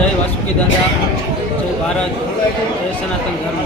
જય વાસુકી દાદા, જય ભારત, જય સનાતન ધર્મ.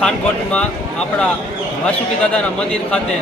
ખાનકોટમાં આપણા વાસુકી દાદાના મંદિર ખાતે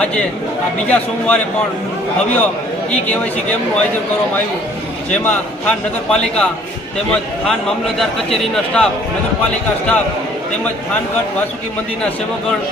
આજે આ બીજા સોમવારે પણ ભવ્ય ઈ કેવાયસી ગેમનું આયોજન કરવામાં આવ્યું. જેમાં ખાન નગરપાલિકા તેમજ ખાન મામલતદાર કચેરીના સ્ટાફ, નગરપાલિકા સ્ટાફ તેમજ થાનગઢ વાસુકી મંદિરના સેવકગણ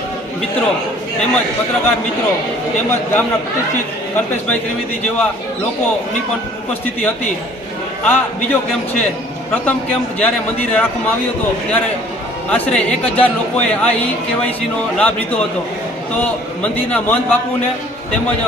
મિત્રો તેમજ પત્રકાર મિત્રો તેમજ ગામના પ્રતિષ્ઠિત કલ્પેશભાઈ ત્રિવેદી જેવા લોકોની પણ ઉપસ્થિતિ હતી. આ બીજો કેમ્પ છે. પ્રથમ કેમ્પ જ્યારે મંદિરે રાખવામાં આવ્યો હતો, ત્યારે આશરે એક હજાર લોકોએ આ ઈ કેવાયસીનો લાભ લીધો હતો. તો મંદિરના મહંત બાપુને તેમજ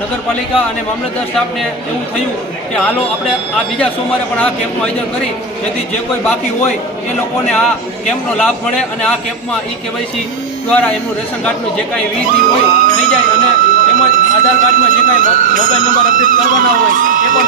નગરપાલિકા અને મામલતદાર સ્ટાફને એવું થયું કે હાલો આપણે આ બીજા સોમવારે પણ આ કેમ્પનું આયોજન કરી, જેથી જે કોઈ બાકી હોય એ લોકોને આ કેમ્પનો લાભ મળે અને આ કેમ્પમાં ઈ કેવાયસી દ્વારા એમનું રેશન કાર્ડનું જે કાંઈ વિધિ હોય થઈ જાય અને તેમજ આધાર કાર્ડમાં જે કાંઈ મોબાઈલ નંબર અપડેટ કરવાના હોય, એ પણ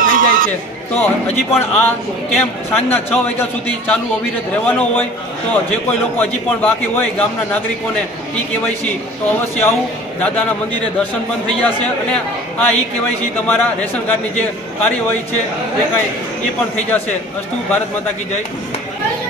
છે. તો હજી પણ આ કેમ્પ સાંજના છ વાગ્યા સુધી ચાલુ અવિરત રહેવાનો હોય, તો જે કોઈ લોકો હજી પણ બાકી હોય ગામના નાગરિકોને ઈ કેવાયસી તો અવશ્ય આવું. દાદાના મંદિરે દર્શન પણ થઈ જશે અને આ ઈ કેવાયસી તમારા રેશન કાર્ડની જે કાર્યવાહી છે, જે કાંઈ એ પણ થઈ જશે. અસ્તુ, ભારત માતા કી જય.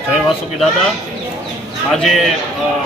જય વાસુકી દાદા. આજે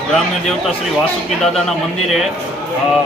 ગ્રામ્ય દેવતા શ્રી વાસુકી દાદાના મંદિરે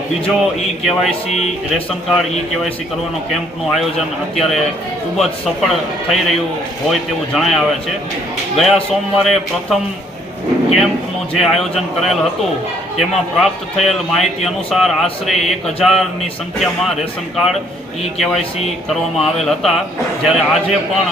બીજો e KYC, ration card e KYC કરવાનો કેમ્પનું આયોજન અત્યારે ખૂબ જ સફળ થઈ રહ્યું હોય તેવું જણાય આવે છે. ગયા સોમવારે પ્રથમ કેમ્પનું જે આયોજન કરેલ હતું, તેમાં પ્રાપ્ત થયેલ માહિતી અનુસાર આશરે એક હજારની સંખ્યામાં રેશન કાર્ડ ઈ કેવાયસી કરવામાં આવેલ હતા. જ્યારે આજે પણ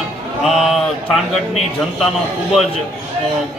થાનગઢની જનતાનો ખૂબ જ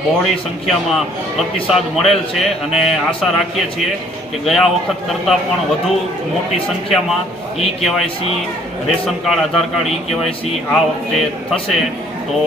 બહોળી સંખ્યામાં પ્રતિસાદ મળેલ છે અને આશા રાખીએ છીએ કે ગયા વખત કરતાં પણ વધુ મોટી સંખ્યામાં e KYC, ration card, Aadhaar card e KYC આ વખતે થશે. તો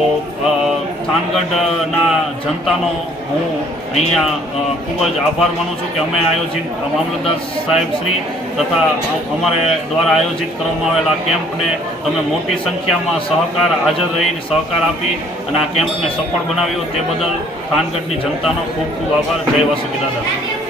થાનગઢના જનતાનો હું અહીંયા ખૂબ જ આભાર માનું છું કે અમે આયોજિત, મામલતદાર સાહેબ શ્રી તથા અમારે દ્વારા આયોજિત કરવામાં આવેલા કેમ્પને તમે મોટી સંખ્યામાં સહકાર હાજર રહીને સહકાર આપી અને આ કેમ્પને સફળ બનાવ્યો તે બદલ થાનગઢની જનતાનો ખૂબ ખૂબ આભાર. જય વાસુકી દાદા.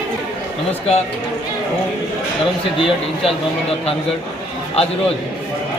નમસ્કાર. હું કરમસિંહ દિયટ ઇન્ચાર્જ મામલતદાર થાનગઢ. આજરોજ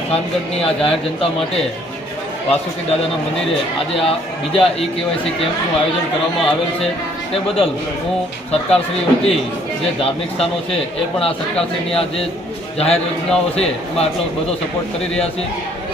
ખાનગઢની આ જાહેર જનતા માટે વાસુકી દાદાના મંદિરે આજે આ બીજા ઈ કેવાયસી કેમ્પનું આયોજન કરવામાં આવેલ છે. તે બદલ હું સરકારશ્રી વતી જે ધાર્મિક સ્થાનો છે એ પણ આ સરકારશ્રીની આ જે જાહેર યોજનાઓ છે એમાં આટલો બધો સપોર્ટ કરી રહ્યા છે.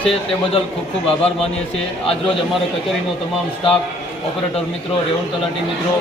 છે તે બદલ ખૂબ ખૂબ આભાર માનીએ છીએ. આજરોજ અમારો કચેરીનો તમામ સ્ટાફ ઓપરેટર મિત્રો, રેવણ તલાટી મિત્રો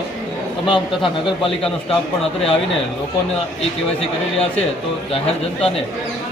તમામ તથા નગરપાલિકાનો સ્ટાફ પણ અત્રે આવીને લોકોને એ કેવાયસી કરી રહ્યા છે, તો જાહેર જનતાને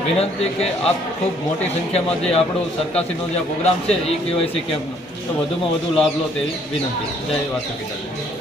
વિનંતી કે આપ ખૂબ મોટી સંખ્યામાં જે આપણો સરકારશ્રીનો જે પ્રોગ્રામ છે, એ કેવાયસી કેમ્પનો. તો વધુમાં વધુ લાભ લો તેવી વિનંતી. જય દાદા